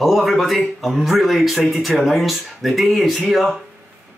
Hello everybody, I'm really excited to announce the day is here,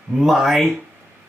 my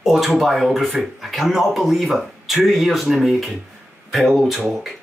autobiography. I cannot believe it. Two years in the making, Pellow Talk.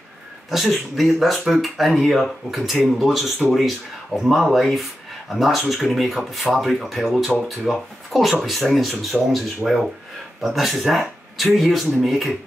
This is the, this book in here will contain loads of stories of my life and that's what's going to make up the fabric of Pellow Talk tour. Of course I'll be singing some songs as well, but this is it. Two years in the making.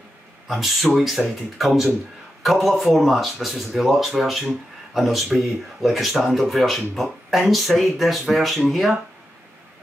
I'm so excited. Comes in a couple of formats. This is the deluxe version and there's be like a standard version. But inside this version here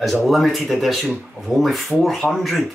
is a limited edition of only 400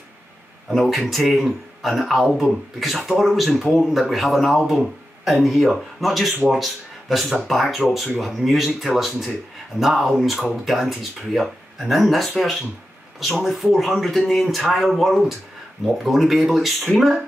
and it'll contain an album because I thought it was important that we have an album in here, not just words. This is a backdrop so you'll have music to listen to and that album's called Dante's Prayer. And in this version, there's only 400 in the entire world. I'm not going to be able to stream it,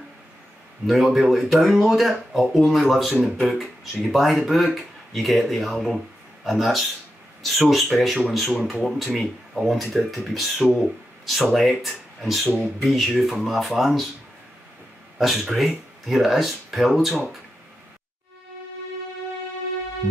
not going to be able to download it, it only lives in the book. So you buy the book, you get the album and that's so special and so important to me. I wanted it to be so select and so bijou for my fans. This is great. Here it is, Pellow Talk.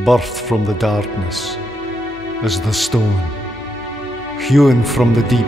Birth from the darkness is the stone, hewn from the deep,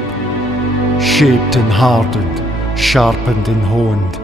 shaped and hardened, sharpened and honed.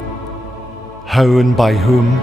How and by whom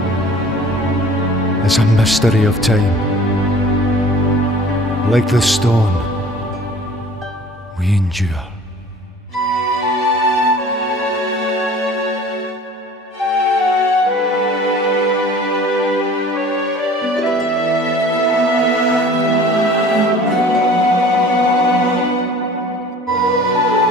is a mystery of time. Like the stone, we endure.